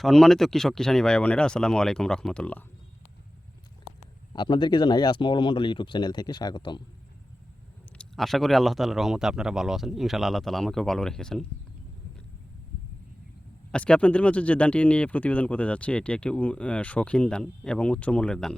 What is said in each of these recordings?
সম্মানিত কৃষক কিষানী ভাই বোনেরা, আসসালামু আলাইকুম রহমতুল্লাহ। আপনাদেরকে জানাই আসমাউল মণ্ডল ইউটিউব চ্যানেল থেকে স্বাগতম। আশা করি আল্লাহ তালার রহমতে আপনারা ভালো আছেন। ইনশাআল্লাহ আল্লাহ তালা আমাকেও ভালো রেখেছেন। আজকে আপনাদের মাঝে যে দানটি নিয়ে প্রতিবেদন করতে যাচ্ছি, এটি একটি শৌখিন দান এবং উচ্চ মূল্যের দান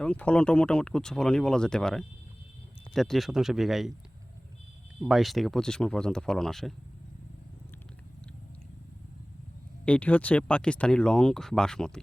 এবং ফলনটাও মোটামুটি উচ্চ ফলনই বলা যেতে পারে। তেত্রিশ শতাংশ বিঘায় বাইশ থেকে পঁচিশ মূল পর্যন্ত ফলন আসে। এটি হচ্ছে পাকিস্তানি লং বাসমতি।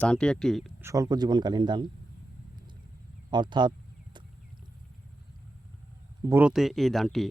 ধানটি একটি স্বল্প জীবনকালীন ধান অর্থাৎ বুড়োতে এই ধানটি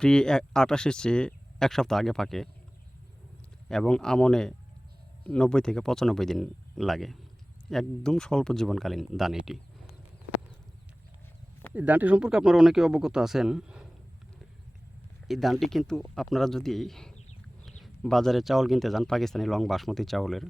ব্রি আটাশের চেয়ে এক সপ্তাহ আগে পাকে এবং আমনে নব্বই থেকে পঁচানব্বই দিন লাগে। একদম স্বল্প জীবনকালীন দান এটি। এই ধানটি সম্পর্কে আপনারা অনেকে অবগত আছেন। এই ধানটি কিন্তু আপনারা যদি বাজারে চাউল কিনতে যান, পাকিস্তানি লং বাসমতি চাউলের,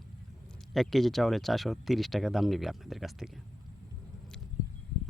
এক কেজি চাউলের চারশো তিরিশ টাকা দাম নেবে আপনাদের কাছ থেকে।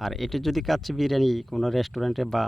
আর এটি যদি কাচ্চি বিরিয়ানি কোনো রেস্টুরেন্টে বা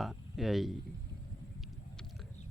এই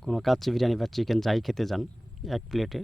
কোনো কাচ্চি বিরিয়ানি বা চিকেন যাই খেতে যান, এক প্লেটে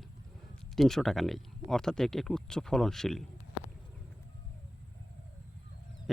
তিনশো টাকা নেই। অর্থাৎ এটি একটি উচ্চ ফলনশীল,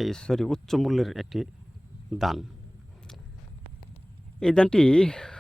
এই সরি, উচ্চ মূল্যের একটি দান এই ধানটি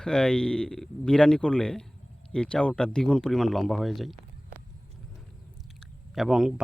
এই বিরিয়ানি করলে এই চাউলটা দ্বিগুণ পরিমাণ লম্বা হয়ে যায় এবং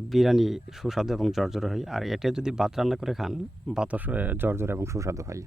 বিরিয়ানি সুস্বাদু এবং জর্জরে হয়। আর এটা যদি ভাত রান্না করে খান, ভাতও সু- জর্জর এবং সুস্বাদু হয়।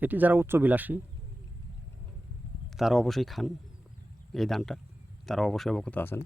এটি যারা উচ্চ বিলাসী তারা অবশ্যই খান এই ধানটা তারা অবশ্যই অবগত আছেন।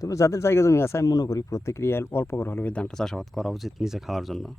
তবে যাদের জায়গা জমি আছে, আমি মনে করি প্রত্যেকেরই অল্প করে হলেও এই ধানটা চাষাবাদ করা উচিত নিজে খাওয়ার জন্য।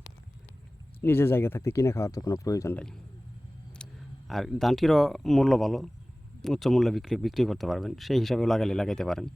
নিজের জায়গা থাকতে কিনে খাওয়ার তো কোনো প্রয়োজন নাই। আর ধানটিরও মূল্য ভালো, উচ্চ মূল্যে বিক্রি বিক্রি করতে পারবেন, সেই হিসাবে লাগালে লাগাইতে পারেন।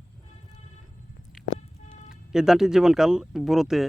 এই ধানটির জীবনকাল বুড়োতে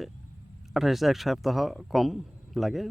আঠাশ, এক সপ্তাহ কম লাগে,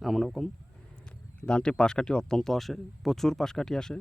এমনও কম। ধানটি পাশকাঠি অত্যন্ত আসে, প্রচুর পাশকাঠি আসে,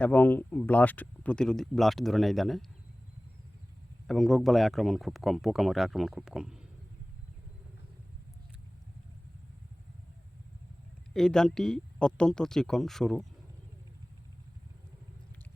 এবং ব্লাস্ট প্রতিরোধী, ব্লাস্ট ধরে নেয় ধানে এবং রোগবালাই আক্রমণ খুব কম পোকামাকড়ে আক্রমণ খুব কম। এই ধানটি অত্যন্ত চিকন, সরু।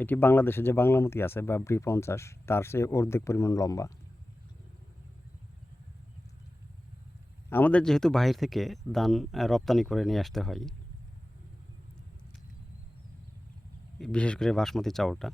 এটি বাংলাদেশে যে বাংলামতি আছে বা ব্রি পঞ্চাশ, তার সে অর্ধেক পরিমাণ লম্বা। আমাদের যেহেতু বাহির থেকে ধান রপ্তানি করে নিয়ে আসতে হয়, বিশেষ করে বাসমতি চাউলটা।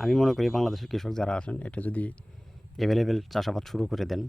আমি মনে করি বাংলাদেশের কৃষক যারা আছেন, এটা যদি অ্যাভেলেবেল চাষাবাদ শুরু করে দেন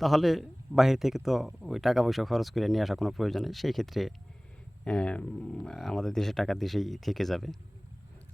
তাহলে বাহির থেকে তো ওই টাকা পয়সা খরচ করে নিয়ে আসা কোনো প্রয়োজন নেই। সেই ক্ষেত্রে আমাদের দেশে টাকা দেশেই থেকে যাবে।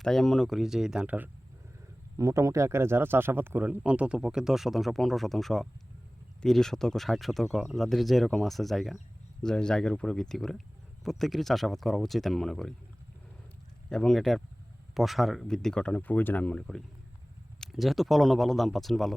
তাই আমি মনে করি যে এই ধানটার মোটামুটি আকারে যারা চাষাবাদ করেন, অন্তত পক্ষে দশ শতাংশ, পনেরো শতাংশ, তিরিশ শতক, ষাট শতক, যাদের যেরকম আছে জায়গা, যে জায়গার উপরে ভিত্তি করে, প্রত্যেকেরই চাষাবাদ করা উচিত আমি মনে করি। এবং এটার প্রসার বৃদ্ধি ঘটানোর প্রয়োজন আমি মনে করি। যেহেতু ফলনও ভালো, দাম পাচ্ছেন ভালো।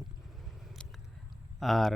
আর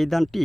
এই ধানটি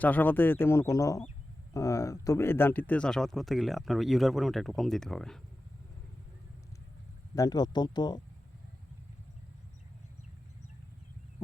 চাষাবাদে তেমন কোনো তবে এই ধানটিতে চাষাবাদ করতে গেলে আপনার ইউরিয়ার পরিমাণটা একটু কম দিতে হবে। ধানটি অত্যন্ত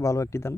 ভালো একটি ধান।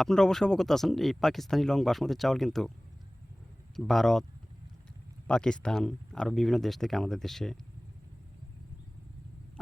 আপনারা অবশ্যই অবগত আছেন, এই পাকিস্তানি লং বাসমতি চাউল কিন্তু ভারত পাকিস্তান আরও বিভিন্ন দেশ থেকে আমাদের দেশে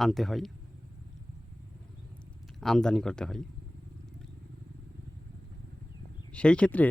আনতে হয়, আমদানি করতে হয়। সেই ক্ষেত্রে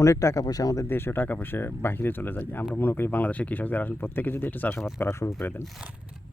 অনেক টাকা পয়সা আমাদের দেশীয় টাকা পয়সা বাহিরে চলে যায়। আমরা মনে করি বাংলাদেশের কৃষকদের আছেন প্রত্যেকে যদি এটা চাষাবাদ করা শুরু করে দেন,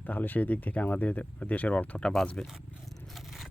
তাহলে সেই দিক থেকে আমাদের দেশের অর্থটা বাঁচবে।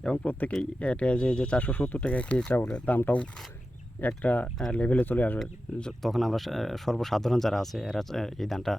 এবং প্রত্যেকেই এটা যে যে চারশো সত্তর টাকা কেজি চাউলের দামটাও একটা লেভেলে চলে আসবে। তখন আমরা সর্বসাধারণ যারা আছে, এরা এই ধানটা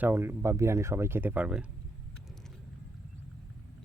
চাউল বা বিরিয়ানি সবাই খেতে পারবে।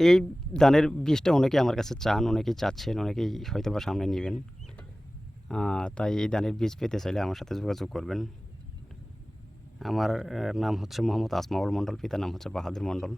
এই ধানের বীজটা অনেকেই আমার কাছে চান, অনেকেই চাচ্ছেন, অনেকেই হয়তো বা সামনে নেবেন। তাই এই ধানের বীজ পেতে চাইলে আমার সাথে যোগাযোগ করবেন। আমার নাম হচ্ছে মোহাম্মদ আসমাউল মণ্ডল, পিতার নাম হচ্ছে বাহাদুর মণ্ডল।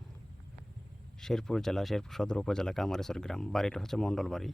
শেরপুর জেলা, শেরপুর সদর উপজেলা, কামারেশ্বর গ্রাম। বাড়িটা হচ্ছে মণ্ডল বাড়ি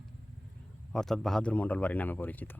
অর্থাৎ বাহাদুর মণ্ডল বাড়ি নামে পরিচিত।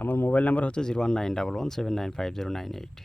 আমার মোবাইল নাম্বার হচ্ছে zero one nine double one seven nine five zero nine eight.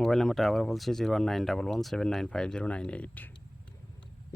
Mobile নাম্বারটা আবার বলছি, zero one nine double one seven nine five zero nine eight.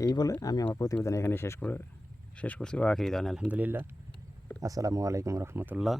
এই বলে আমি আমার প্রতিবেদন এখানে শেষ করে, শেষ করছি। ও আখিরি দান আলহামদুলিল্লাহ। আসসালামু আলাইকুম রহমতুল্লাহ।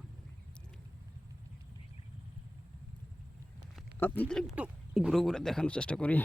আপনাদের একটু ঘুরে ঘুরে দেখানোর চেষ্টা করি।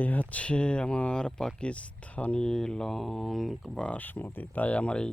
এই হচ্ছে আমার পাকিস্তানি লং বাসমতি। তাই আমার এই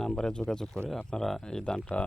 নাম্বারে যোগাযোগ করে আপনারা এই দানটা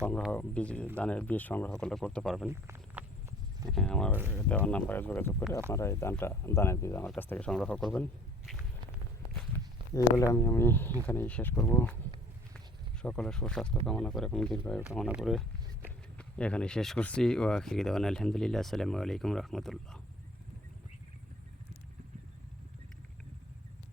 সংগ্রহ, বীজ, দানের বীজ সংগ্রহ করলে করতে পারবেন। আমার দেওয়ার নাম্বারে যোগাযোগ করে আপনারা এই দানটা, দানের বীজ আমার কাছ থেকে সংগ্রহ করবেন। এই বলে আমি আমি এখানেই শেষ করব। সকলের সুস্বাস্থ্য কামনা করে এবং দীর্ঘায়ু কামনা করে এখানে শেষ করছি। ও আখিরি দেওয়ান আলহামদুলিল্লাহ আসসালামু আলাইকুম রহমতুল্লাহ।